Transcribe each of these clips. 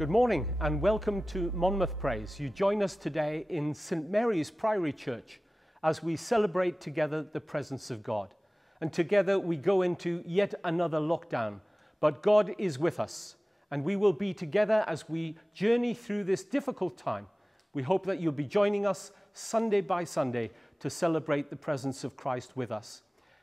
Good morning and welcome to Monmouth Praise. You join us today in St Mary's Priory Church as we celebrate together the presence of God. And together we go into yet another lockdown, but God is with us and we will be together as we journey through this difficult time. We hope that you'll be joining us Sunday by Sunday to celebrate the presence of Christ with us.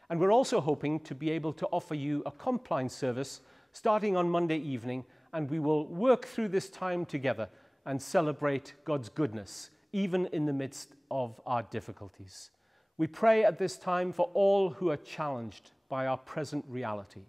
And we're also hoping to be able to offer you a compline service starting on Monday evening and we will work through this time together and celebrate God's goodness, even in the midst of our difficulties. We pray at this time for all who are challenged by our present reality.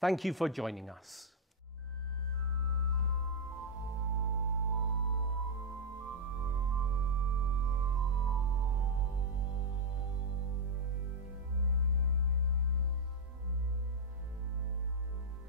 Thank you for joining us.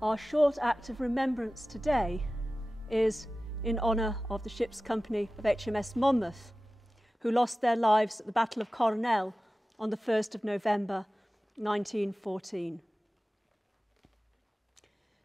Our short act of remembrance today is in honour of the ship's company of HMS Monmouth, who lost their lives at the Battle of Coronel on the 1st of November 1914.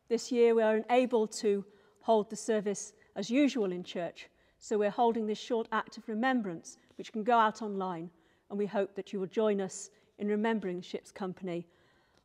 This year we are unable to hold the service as usual in church, so we're holding this short act of remembrance, which can go out online, and we hope that you will join us in remembering the ship's company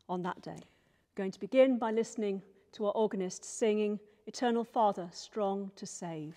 on that day going to begin by listening to our organist singing Eternal Father, Strong to Save.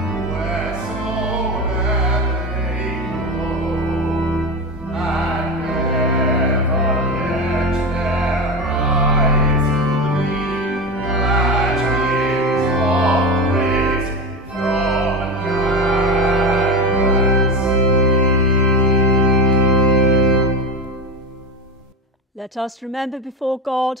Let us remember before God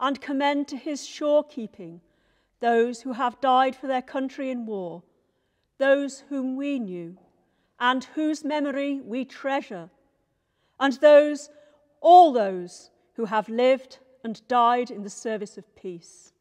and commend to his sure keeping those who have died for their country in war, those whom we knew and whose memory we treasure, and those, all those who have lived and died in the service of peace.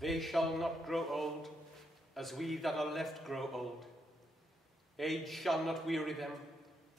They shall not grow old, as we that are left grow old. Age shall not weary them,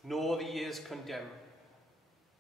nor the years condemn.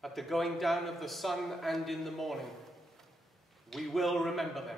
At the going down of the sun and in the morning, we will remember them.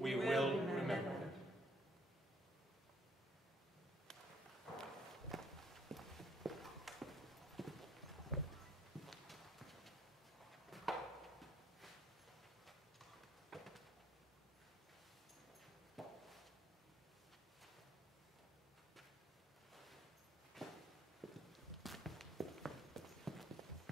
We, we will, remember, remember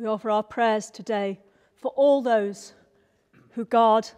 We offer our prayers today for all those who guard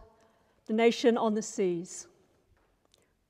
the nation on the seas.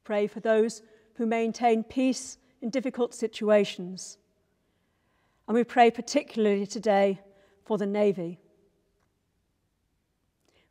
Pray for those who maintain peace in difficult situations. And we pray particularly today for the Navy.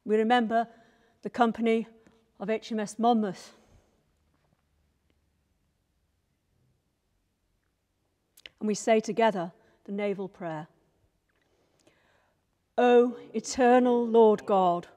We remember the company of HMS Monmouth. And we say together the naval prayer. O eternal Lord God,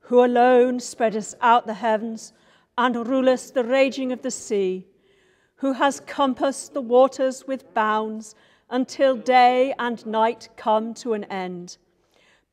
who alone spreadest out the heavens and rulest the raging of the sea, who has compassed the waters with bounds until day and night come to an end,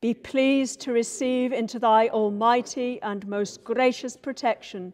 be pleased to receive into thy almighty and most gracious protection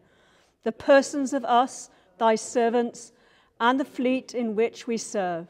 the persons of us, thy servants, and the fleet in which we serve.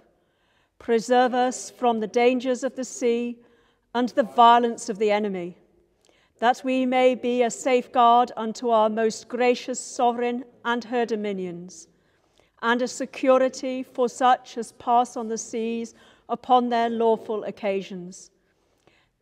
Preserve us from the dangers of the sea and the violence of the enemy, that we may be a safeguard unto our most gracious sovereign and her dominions, and a security for such as pass on the seas upon their lawful occasions,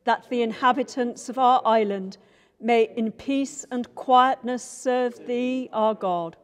that the inhabitants of our island may in peace and quietness serve thee, our God,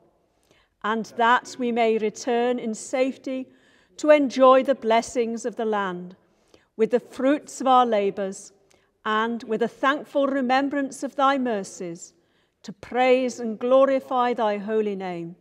and that we may return in safety to enjoy the blessings of the land with the fruits of our labours, and with a thankful remembrance of thy mercies, to praise and glorify thy holy name.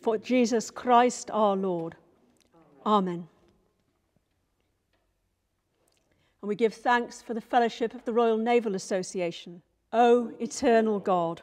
For Jesus Christ our Lord. Amen. And we give thanks for the fellowship of the Royal Naval Association. O eternal God,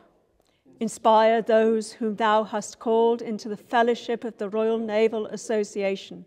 inspire those whom thou hast called into the fellowship of the Royal Naval Association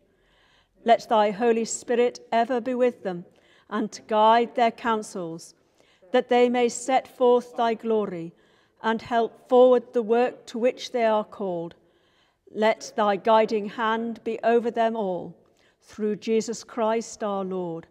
let thy Holy Spirit ever be with them and to guide their counsels, that they may set forth thy glory and help forward the work to which they are called. Let thy guiding hand be over them all, through Jesus Christ our Lord.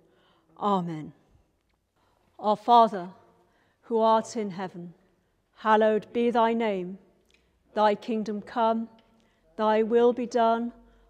Amen. Our Father, who art in heaven, hallowed be thy name. Thy kingdom come, thy will be done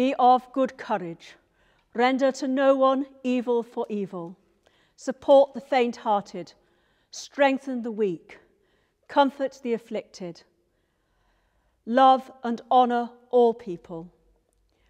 be of good courage. Render to no one evil for evil. Support the faint hearted. Strengthen the weak. Comfort the afflicted. Love and honour all people.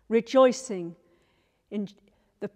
Rejoicing in the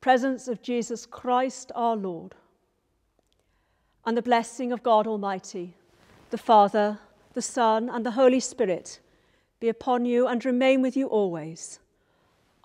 presence of Jesus Christ our Lord. And the blessing of God Almighty, the Father, the Son, and the Holy Spirit be upon you and remain with you always.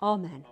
Amen.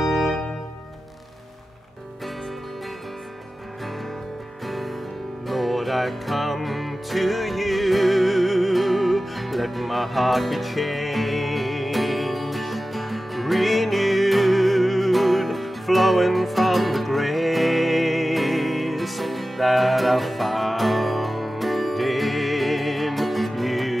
That I found in you.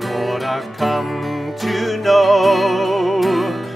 Lord, I've come to know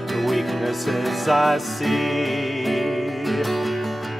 the weaknesses I see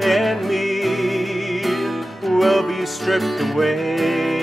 in me will be stripped away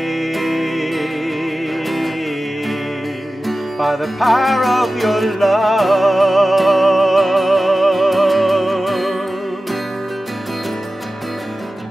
the power of your love.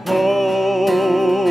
Hold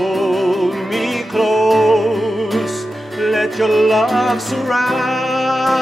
me close, let your love surround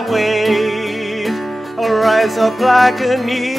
I wait, I'll rise up like an eagle,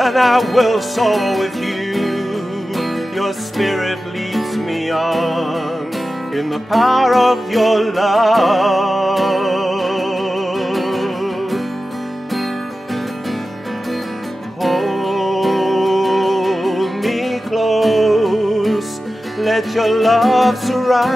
and I will soar with you. Your spirit leads me on in the power of your love. Love surround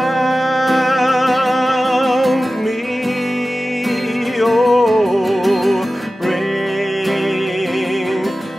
me. Oh, bring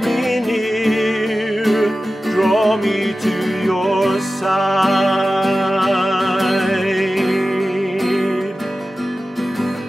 me near, draw me to your side.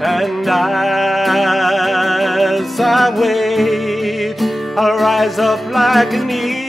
And as I wait, I'll rise up like an eagle,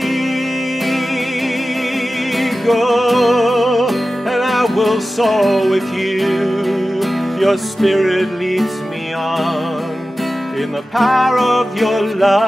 Soar with you. Your spirit leads me on in the power of your love.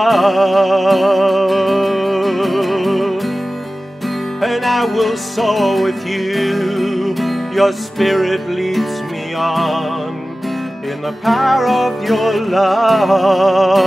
And I will soar with you. Your spirit leads me on in the power of your love.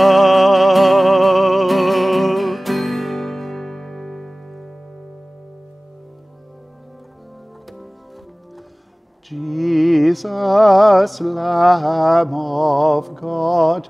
Jesus, Lamb of God,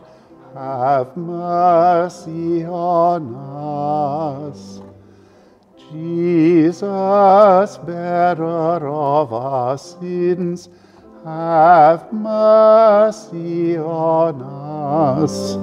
have mercy on us. Jesus, bearer of our sins, have mercy on us.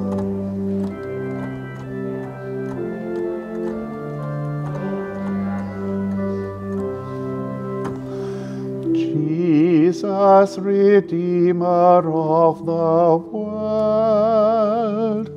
Jesus, Redeemer of the world,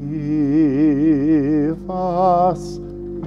give us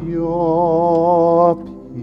your peace.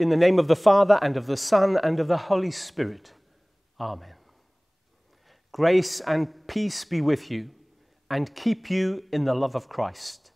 In the name of the Father, and of the Son, and of the Holy Spirit. Amen. Grace and peace be with you, and keep you in the love of Christ.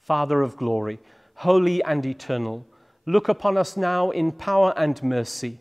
Father of glory, holy and eternal, look upon us now in power and mercy.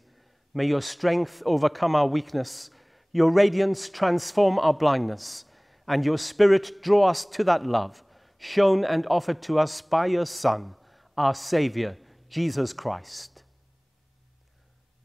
May your strength overcome our weakness, your radiance transform our blindness, and your spirit draw us to that love shown and offered to us by your Son, our Saviour, Jesus Christ.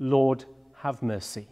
Lord, have mercy.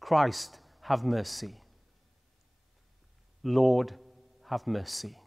Christ, have mercy. Lord, have mercy.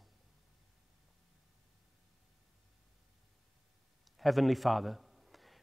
Heavenly Father,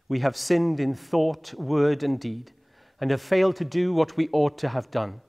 we have sinned in thought, word, and deed, and have failed to do what we ought to have done.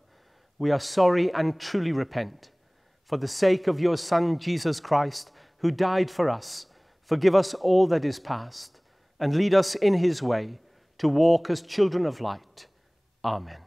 We are sorry and truly repent. For the sake of your Son, Jesus Christ, who died for us, forgive us all that is past, and lead us in his way to walk as children of light. Amen.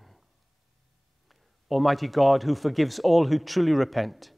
Almighty God, who forgives all who truly repent,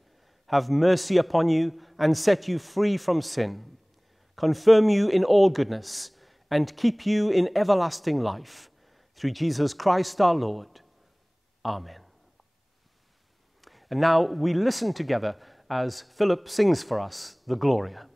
have mercy upon you and set you free from sin, confirm you in all goodness, and keep you in everlasting life. Through Jesus Christ our Lord. Amen. And now we listen together as Philip sings for us the Gloria.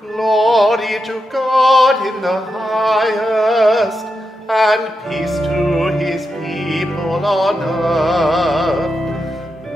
Glory to God in the highest, and peace to his people on earth.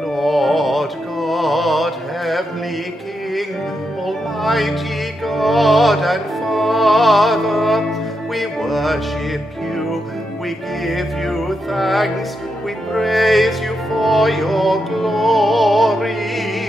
Lord God, heavenly King, almighty God and Father, we worship you, we give you thanks, we praise you for your glory.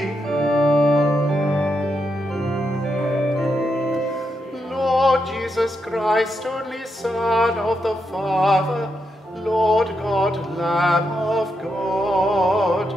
Jesus Christ, only Son of the Father, Lord God, Lamb of God,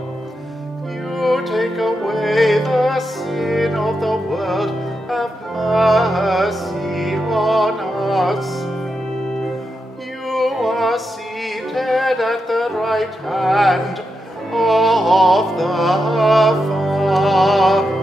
you take away the sin of the world, have mercy on us. You are seated at the right hand of the Father.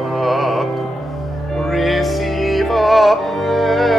Receive our prayer.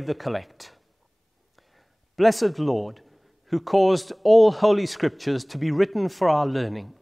The collect. Blessed Lord, who caused all holy scriptures to be written for our learning,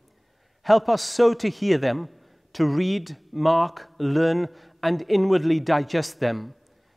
help us so to hear them, to read, mark, learn, and inwardly digest them,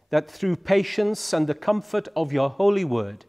that through patience and the comfort of your holy word,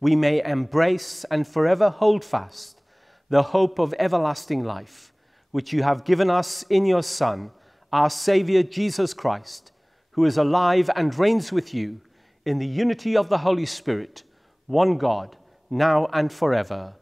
we may embrace and forever hold fast the hope of everlasting life, which you have given us in your Son, our Saviour Jesus Christ, who is alive and reigns with you in the unity of the Holy Spirit, one God, now and forever.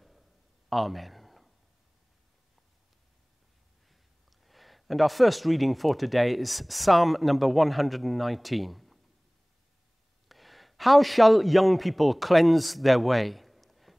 Amen. And our first reading for today is Psalm number 119. How shall young people cleanse their way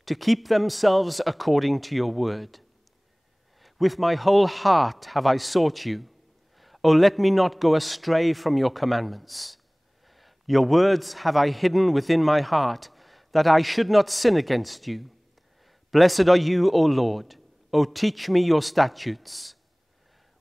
to keep themselves according to your word? With my whole heart have I sought you. O let me not go astray from your commandments. Your words have I hidden within my heart, that I should not sin against you. Blessed are you, O Lord. O teach me your statutes.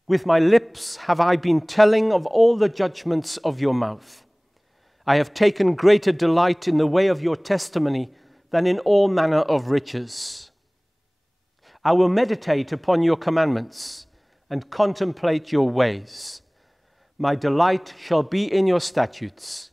With my lips have I been telling of all the judgments of your mouth. I have taken greater delight in the way of your testimony than in all manner of riches. I will meditate upon your commandments and contemplate your ways. My delight shall be in your statutes,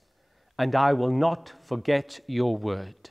and I will not forget your word.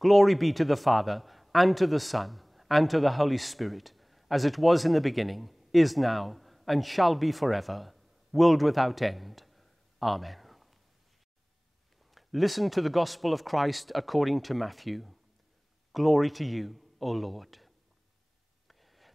Glory be to the Father, and to the Son, and to the Holy Spirit, as it was in the beginning, is now, and shall be forever, world without end. Amen. Listen to the gospel of Christ according to Matthew. Glory to you, O Lord.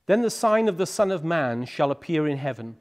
Then the sign of the Son of Man shall appear in heaven,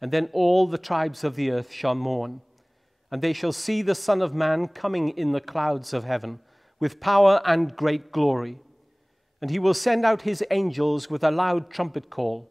and then all the tribes of the earth shall mourn. And they shall see the Son of Man coming in the clouds of heaven, with power and great glory. And he will send out his angels with a loud trumpet call,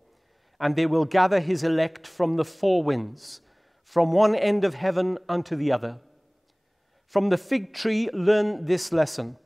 and they will gather his elect from the four winds, from one end of heaven unto the other. From the fig tree, learn this lesson.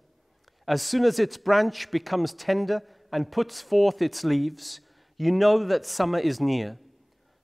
As soon as its branch becomes tender and puts forth its leaves, you know that summer is near.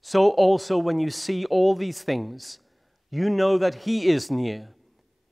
So also, when you see all these things, you know that He is near.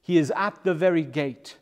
He is at the very gate.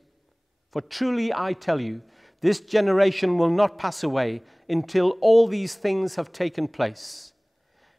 For truly I tell you, this generation will not pass away until all these things have taken place.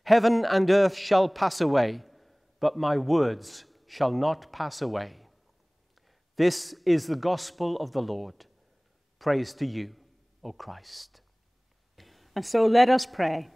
Heaven and earth shall pass away, but my words shall not pass away. This is the gospel of the Lord. Praise to you, O Christ. And so let us pray.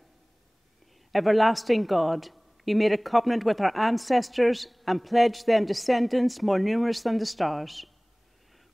Everlasting God, you made a covenant with our ancestors and pledged them descendants more numerous than the stars.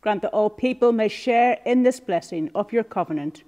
Grant that all people may share in this blessing of your covenant,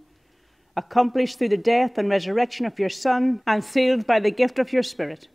accomplished through the death and resurrection of your Son and sealed by the gift of your Spirit.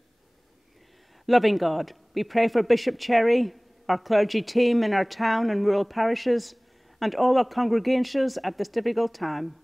Loving God, we pray for Bishop Cherry, our clergy team in our town and rural parishes, and all our congregations at this difficult time.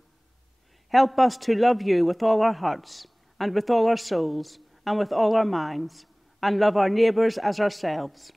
Help us to love you with all our hearts, and with all our souls, and with all our minds, and love our neighbours as ourselves.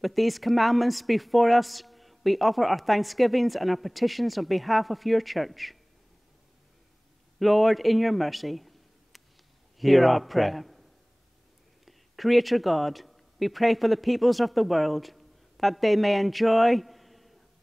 With these commandments before us, we offer our thanksgivings and our petitions on behalf of your church. Lord, in your mercy, hear our prayer. Creator God, we pray for the peoples of the world that they may enjoy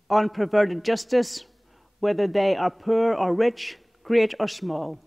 unperverted justice, whether they are poor or rich, great or small.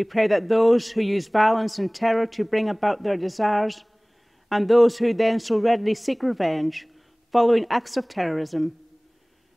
We pray that those who use violence and terror to bring about their desires, and those who then so readily seek revenge following acts of terrorism,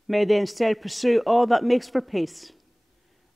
may they instead pursue all that makes for peace,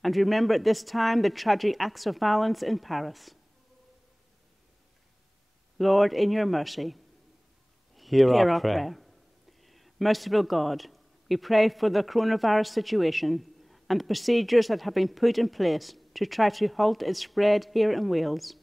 and remember at this time the tragic acts of violence in Paris. Lord, in your mercy, hear, hear our, our prayer. prayer. Merciful God, we pray for the coronavirus situation and the procedures that have been put in place to try to halt its spread here in Wales.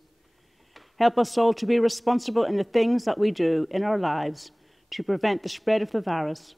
Help us all to be responsible in the things that we do in our lives to prevent the spread of the virus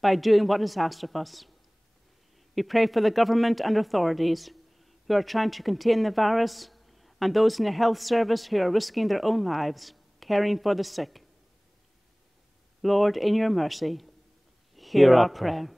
by doing what is asked of us. We pray for the government and authorities who are trying to contain the virus and those in the health service who are risking their own lives caring for the sick. Lord, in your mercy, hear, Hear our prayer. prayer.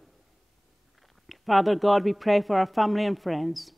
Father God, we pray for our family and friends.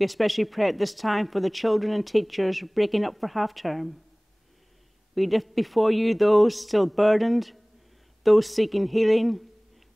We especially pray at this time for the children and teachers breaking up for half term. We lift before you those still burdened, those seeking healing,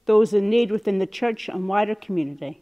those in need within the church and wider community.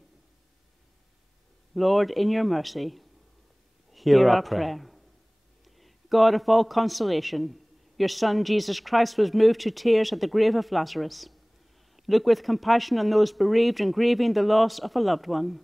Lord, in your mercy, Hear, our, prayer. God of all consolation, your Son Jesus Christ was moved to tears at the grave of Lazarus. Look with compassion on those bereaved and grieving the loss of a loved one.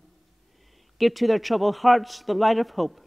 Give to their troubled hearts the light of hope,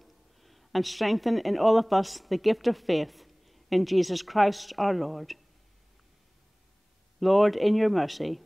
and strengthen in all of us the gift of faith in Jesus Christ our Lord. Lord, in your mercy,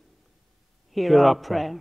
hear, Hear our, our prayer. prayer.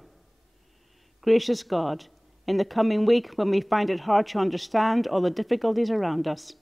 Gracious God, in the coming week when we find it hard to understand all the difficulties around us,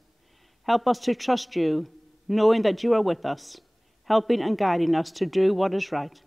help us to trust you, knowing that you are with us, helping and guiding us to do what is right.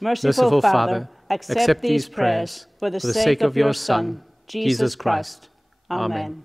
Merciful, Merciful Father, Father, accept, accept these these prayers prayers for the, sake, of your Son, Jesus Christ. Amen. Amen.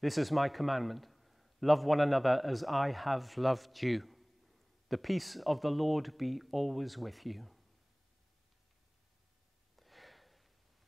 This is my commandment love one another as I have loved you. The peace of the Lord be always with you.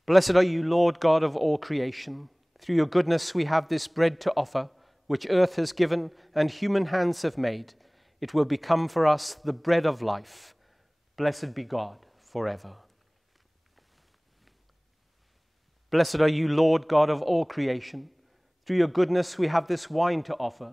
Blessed are you, Lord God of all creation. Through your goodness we have this bread to offer, which earth has given and human hands have made. It will become for us the bread of life. Blessed be God forever. Blessed are you, Lord God of all creation. Through your goodness we have this wine to offer,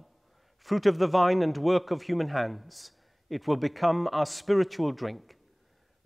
fruit of the vine and work of human hands. It will become our spiritual drink.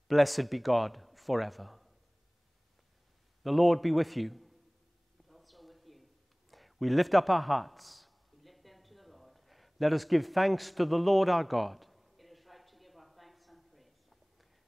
Blessed be God forever. The Lord be with you. We lift up our hearts. Let us give thanks to the Lord our God.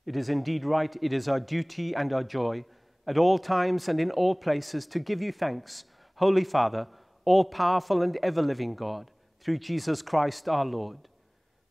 It is indeed right, it is our duty and our joy at all times and in all places to give you thanks, Holy Father, all powerful and ever living God, through Jesus Christ our Lord,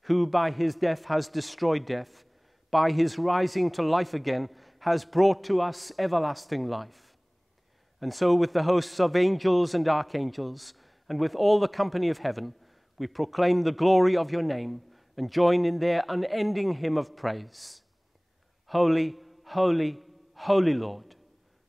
who by his death has destroyed death, by his rising to life again has brought to us everlasting life. And so, with the hosts of angels and archangels, and with all the company of heaven, we proclaim the glory of your name and join in their unending hymn of praise. Holy, holy, holy Lord,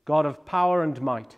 God of power and might,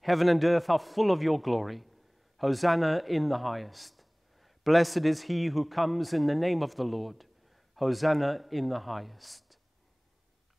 heaven and earth are full of your glory. Hosanna in the highest. Blessed is he who comes in the name of the Lord. Hosanna in the highest.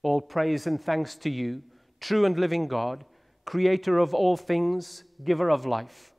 All praise and thanks to you, true and living God, creator of all things, giver of life.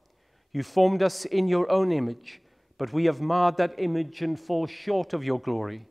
You formed us in your own image, but we have marred that image and fall short of your glory.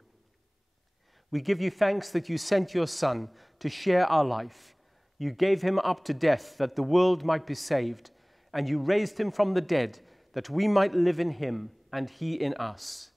We give you thanks that you sent your Son to share our life. You gave him up to death that the world might be saved, and you raised him from the dead that we might live in him and he in us.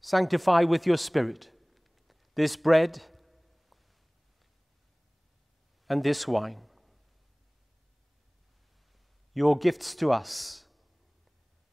Sanctify with your Spirit this bread and this wine, your gifts to us,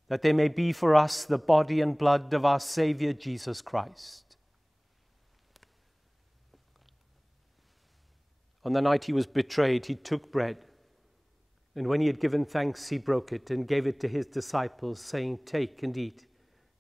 that they may be for us the body and blood of our Saviour Jesus Christ. On the night he was betrayed, he took bread, and when he had given thanks, he broke it and gave it to his disciples, saying, Take and eat.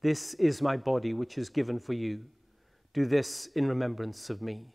This is my body, which is given for you. Do this in remembrance of me.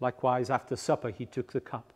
Likewise, after supper, he took the cup.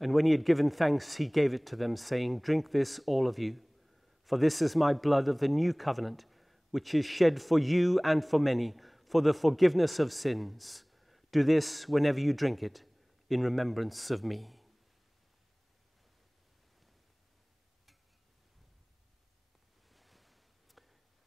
And when he had given thanks, he gave it to them, saying, Drink this, all of you, for this is my blood of the new covenant, which is shed for you and for many, for the forgiveness of sins. Do this whenever you drink it, in remembrance of me.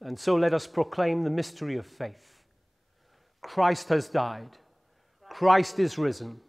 And so let us proclaim the mystery of faith. Christ has died. Christ is risen.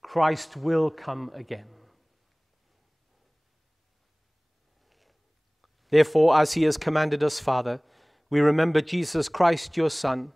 Christ will come again. Therefore, as he has commanded us, Father, we remember Jesus Christ, your Son,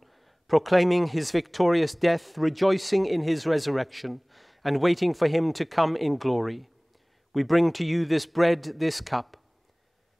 proclaiming his victorious death, rejoicing in his resurrection, and waiting for him to come in glory. We bring to you this bread, this cup.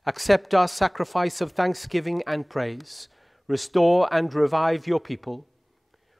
Accept our sacrifice of thanksgiving and praise. Restore and revive your people.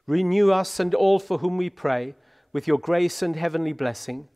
Renew us and all for whom we pray with your grace and heavenly blessing.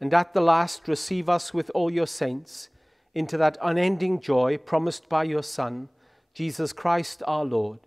And at the last, receive us with all your saints into that unending joy promised by your Son, Jesus Christ our Lord.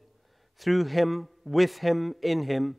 Through him, with him, in him,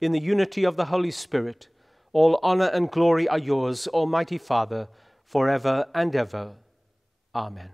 in the unity of the Holy Spirit, all honor and glory are yours, Almighty Father, forever and ever. Amen.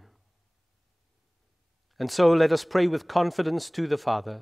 And so let us pray with confidence to the Father.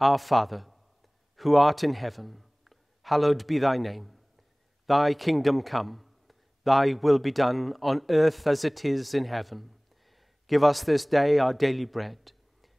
Our Father, who art in heaven, hallowed be thy name. Thy kingdom come, thy will be done on earth as it is in heaven. Give us this day our daily bread,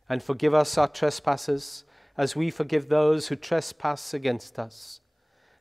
and forgive us our trespasses as we forgive those who trespass against us.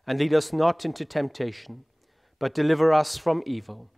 And lead us not into temptation, but deliver us from evil.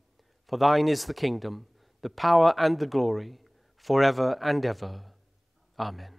For thine is the kingdom the power and the glory, forever and ever. Amen.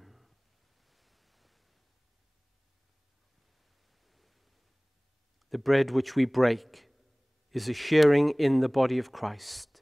The bread which we break is a sharing in the body of Christ.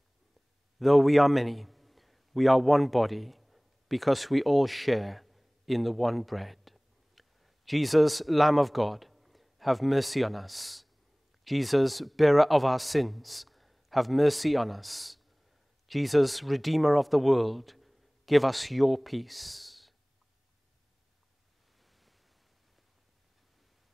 Though we are many, we are one body because we all share in the one bread. Jesus, Lamb of God, have mercy on us. Jesus, bearer of our sins, have mercy on us. Jesus, Redeemer of the world, give us your peace.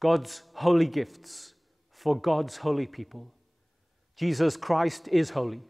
God's holy gifts for God's holy people. Jesus Christ is holy.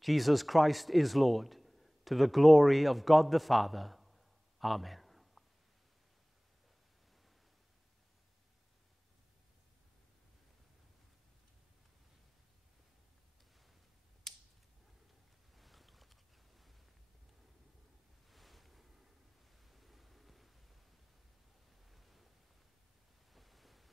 Jesus Christ is Lord. To the glory of God the Father. Amen.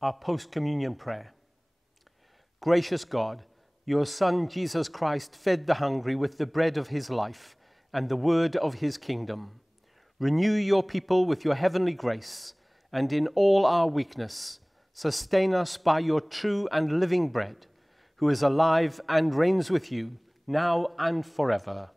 Our post communion prayer. Gracious God, your Son Jesus Christ fed the hungry with the bread of his life and the word of his kingdom. Renew your people with your heavenly grace, and in all our weakness, sustain us by your true and living bread, who is alive and reigns with you, now and forever.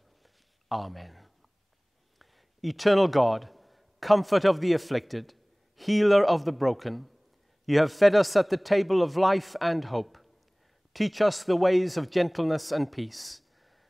Amen. Eternal God, comfort of the afflicted, healer of the broken, you have fed us at the table of life and hope. Teach us the ways of gentleness and peace,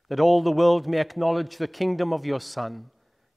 that all the world may acknowledge the kingdom of your Son,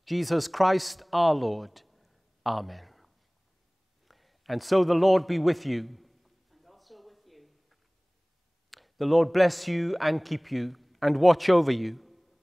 Jesus Christ our Lord. Amen. And so the Lord be with you. And also with you. The Lord bless you and keep you and watch over you.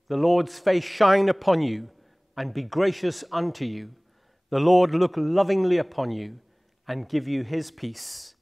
The Lord's face shine upon you and be gracious unto you. The Lord look lovingly upon you and give you his peace.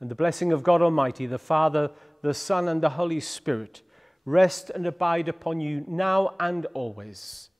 And the blessing of God Almighty, the Father, the Son, and the Holy Spirit rest and abide upon you now and always.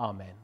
Amen.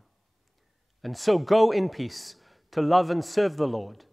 And so go in peace to love and serve the Lord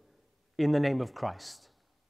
in the name of Christ.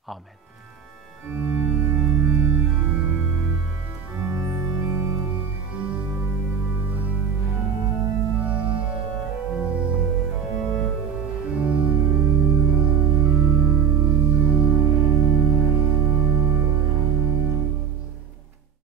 Amen.